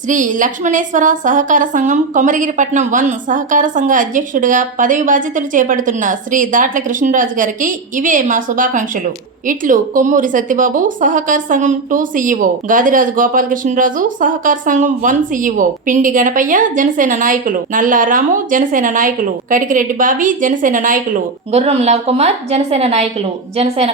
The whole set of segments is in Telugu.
శ్రీ లక్ష్మణేశ్వర సహకార సంఘం కొమరగిరిపట్నం వన్ సహకార సంఘ అధ్యక్షుడిగా పదవి బాధ్యతలు చేపడుతున్న శ్రీ దాట్ల కృష్ణరాజు గారికి ఇవే మా శుభాకాంక్షలు. ఇట్లు కొమ్మూరి సత్యబాబు సహకార సంఘం టూ సీఈఓ గాదిరాజు గోపాలకృష్ణరాజు సహకార సంఘం వన్ సీఈఓ పిండి గణపయ్య జనసేన నాయకులు. నల్లారాము జనసేన నాయకులు. కడికిరెడ్డి బాబీ జనసేన నాయకులు. గుర్రం లవ్ కుమార్ జనసేన నాయకులు. జనసేన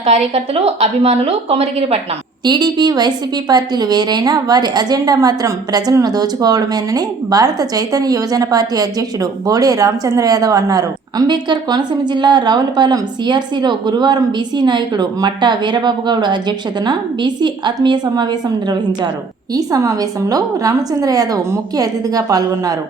కార్యకర్తలు అభిమానులు కొమరగిరిపట్నం. టీడీపీ వైసీపీ పార్టీలు వేరైనా వారి అజెండా మాత్రం ప్రజలను దోచుకోవడమేనని భారత చైతన్య యువజన పార్టీ అధ్యక్షుడు బోడే రామచంద్ర యాదవ్ అన్నారు. అంబేద్కర్ కోనసీమ జిల్లా రావులపాలెం సిఆర్సీలో గురువారం బీసీ నాయకుడు మట్టా వీరబాబు గౌడ్ అధ్యక్షతన బీసీ ఆత్మీయ సమావేశం నిర్వహించారు. ఈ సమావేశంలో రామచంద్ర యాదవ్ ముఖ్య అతిథిగా పాల్గొన్నారు.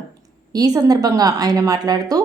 ఈ సందర్భంగా ఆయన మాట్లాడుతూ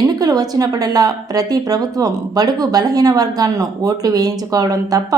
ఎన్నికలు వచ్చినప్పుడల్లా ప్రతి ప్రభుత్వం బడుగు బలహీన వర్గాలను ఓట్లు వేయించుకోవడం తప్ప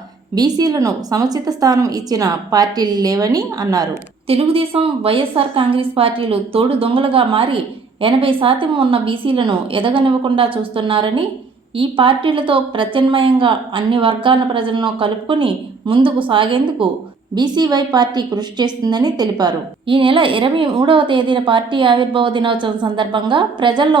బీసీలను సముచిత స్థానం ఇచ్చిన పార్టీలు లేవని అన్నారు. తెలుగుదేశం వైఎస్ఆర్ కాంగ్రెస్ పార్టీలు తోడు దొంగలుగా మారి ఎనభై శాతం ఉన్న బీసీలను ఎదగనివ్వకుండా చూస్తున్నారని ఈ పార్టీలతో ప్రత్యామ్నాయంగా అన్ని వర్గాల ప్రజలను కలుపుకొని ముందుకు సాగేందుకు బీసీవై పార్టీ కృషి చేస్తుందని తెలిపారు. ఈ నెల ఇరవై మూడవ తేదీన పార్టీ ఆవిర్భావ దినోత్సవం సందర్భంగా ప్రజల్లో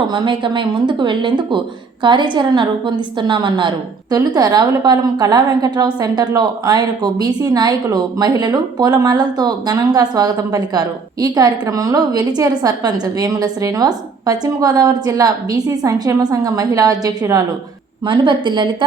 మమేకమై ముందుకు వెళ్ళేందుకు కార్యాచరణ రూపొందిస్తున్నామన్నారు. తొలుత రావులపాలెం కళా వెంకట్రావు సెంటర్లో ఆయనకు బీసీ నాయకులు మహిళలు పూలమాలలతో ఘనంగా స్వాగతం పలికారు. ఈ కార్యక్రమంలో వెలిచేరు సర్పంచ్ వేముల శ్రీనివాస్ పశ్చిమ గోదావరి జిల్లా బీసీ సంక్షేమ సంఘ మహిళా అధ్యక్షురాలు మనుబత్తి లలిత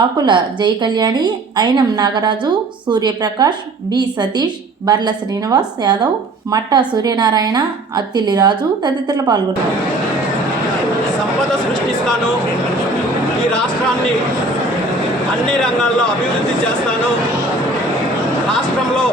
ఆకుల జయకళ్యాణి ఐనం నాగరాజు సూర్యప్రకాష్ బి సతీష్ బర్ల శ్రీనివాస్ యాదవ్ మట్టా సూర్యనారాయణ అత్తిలి రాజు తదితరులు పాల్గొన్నారు. సంపద సృష్టిస్తాను. ఈ రాష్ట్రాన్ని అన్ని రంగాల్లో అభివృద్ధి చేస్తాను. రాష్ట్రంలో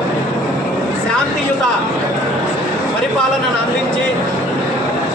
శాంతియుత పరిపాలనను అందించి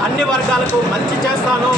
అన్ని వర్గాలకు మంచి చేస్తాను.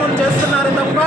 కార్యక్రమం చేస్తున్నారు తప్ప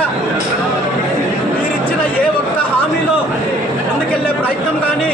మీరిచ్చిన ఏ ఒక్క హామీలో ముందుకెళ్ళే ప్రయత్నం కానీ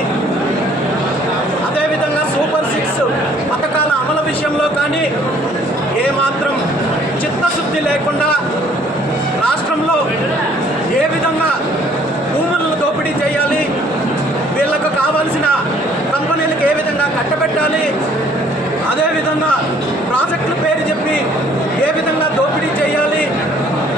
అదేవిధంగా సూపర్ సిక్స్ పథకాల అమలు విషయంలో కానీ ఏమాత్రం చిత్తశుద్ధి లేకుండా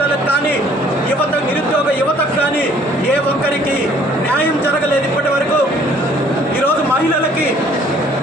కానీ కానీ యువత నిరుద్యోగ యువతకు కానీ ఏ ఒక్కరికి న్యాయం జరగలేదు ఇప్పటి వరకు. ఈరోజు మహిళలకి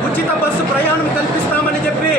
ఉచిత బస్సు ప్రయాణం కల్పిస్తామని చెప్పి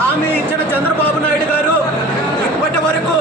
హామీ ఇచ్చిన చంద్రబాబు నాయుడు గారు ఇప్పటి వరకు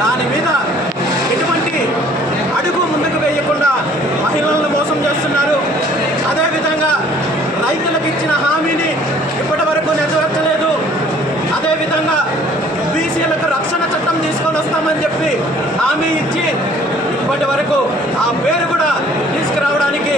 దాని మీద ఎటువంటి అడుగు ముందుకు వేయకుండా మహిళలను మోసం చేస్తున్నారు. అదేవిధంగా రైతులకు ఇచ్చిన హామీని ఇప్పటి వరకు నెరవేర్చలేదు అదేవిధంగా బీసీలకు రక్షణ చట్టం తీసుకొని వస్తామని చెప్పి హామీ ఇచ్చి ఇప్పటి వరకు ఆ పేరు కూడా తీసుకురావడానికి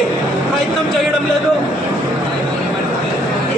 ప్రయత్నం చేయడం లేదు.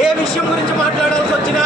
ఏ విషయం గురించి మాట్లాడాల్సి వచ్చినా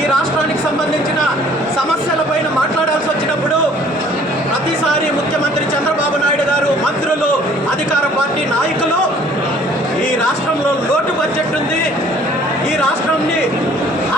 ఈ రాష్ట్రానికి సంబంధించిన సమస్యలపైన మాట్లాడాల్సి వచ్చినప్పుడు ప్రతిసారి ముఖ్యమంత్రి చంద్రబాబు నాయుడు గారు మంత్రులు అధికార పార్టీ నాయకులు ఈ రాష్ట్రంలో లోటు బడ్జెట్ ఉంది. ఈ రాష్ట్రంని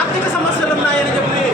ఆర్థిక సమస్యలు ఉన్నాయని చెప్పి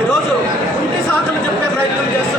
ఈరోజు కుంటి సాకులు చెప్పే ప్రయత్నం చేస్తున్నారు.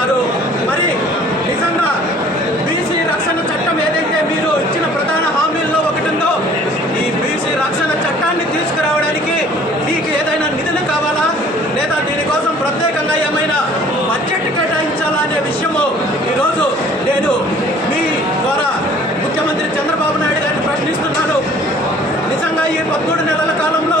మూడు నెలల కాలంలో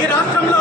ఈ రాష్ట్రంలో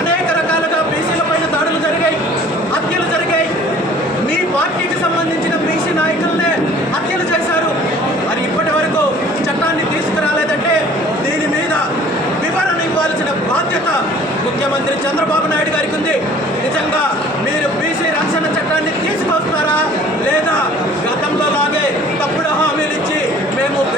అనేక రకాలుగా బీసీల పైన దాడులు జరిగాయి హత్యలు జరిగాయి. మీ పార్టీకి సంబంధించిన బీసీ నాయకులనే హత్యలు చేశారు. మరి ఇప్పటి వరకు చట్టాన్ని తీసుకురాలేదంటే దీని మీద వివరణ ఇవ్వాల్సిన బాధ్యత ముఖ్యమంత్రి చంద్రబాబు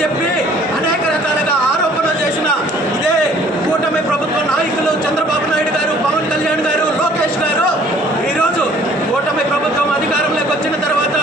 చెప్పి అనేక రకాలుగా ఆరోపణలు చేసిన ఇదే కూటమి ప్రభుత్వ నాయకులు చంద్రబాబు నాయుడు గారు పవన్ కళ్యాణ్ గారు లోకేష్ గారు. ఈరోజు కూటమి ప్రభుత్వం అధికారంలోకి వచ్చిన తర్వాత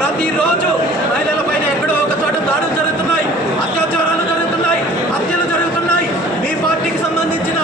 ప్రతిరోజు మహిళలపైన ఎక్కడో ఒక చోట దాడులు జరుగుతున్నాయి అత్యాచారాలు జరుగుతున్నాయి హత్యలు జరుగుతున్నాయి. మీ పార్టీకి సంబంధించిన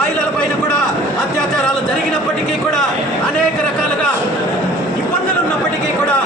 మహిళల పైన కూడా అత్యాచారాలు జరిగినప్పటికీ కూడా అనేక రకాలుగా ఇబ్బందులు ఉన్నప్పటికీ కూడా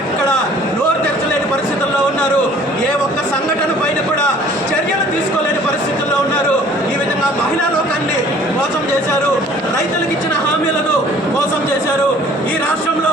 ఎక్కడ నోరు తెచ్చలేని పరిస్థితుల్లో ఉన్నారు ఏ ఒక్క సంఘటన పైన కూడా చర్యలు తీసుకోలేని పరిస్థితుల్లో ఉన్నారు ఈ విధంగా మహిళా లోకాన్ని మోసం చేశారు. రైతులకు ఇచ్చిన హామీలను మోసం చేశారు. ఈ రాష్ట్రంలో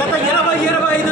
గత ఇరవై ఇరవై ఐదు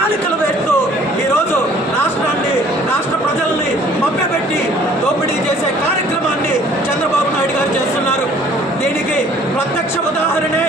ప్రణాళికలు వేస్తూ ఈరోజు రాష్ట్రాన్ని రాష్ట్ర ప్రజల్ని మభ్యపెట్టి దోపిడీ చేసే కార్యక్రమాన్ని చంద్రబాబు నాయుడు గారు చేస్తున్నారు. దీనికి ప్రత్యక్ష ఉదాహరణే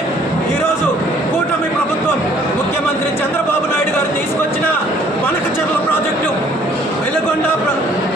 ఈరోజు కూటమి ప్రభుత్వం. ముఖ్యమంత్రి చంద్రబాబు నాయుడు గారు తీసుకొచ్చిన వనకచెర్ల ప్రాజెక్టు. వెలుగొండ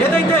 ఏదైతే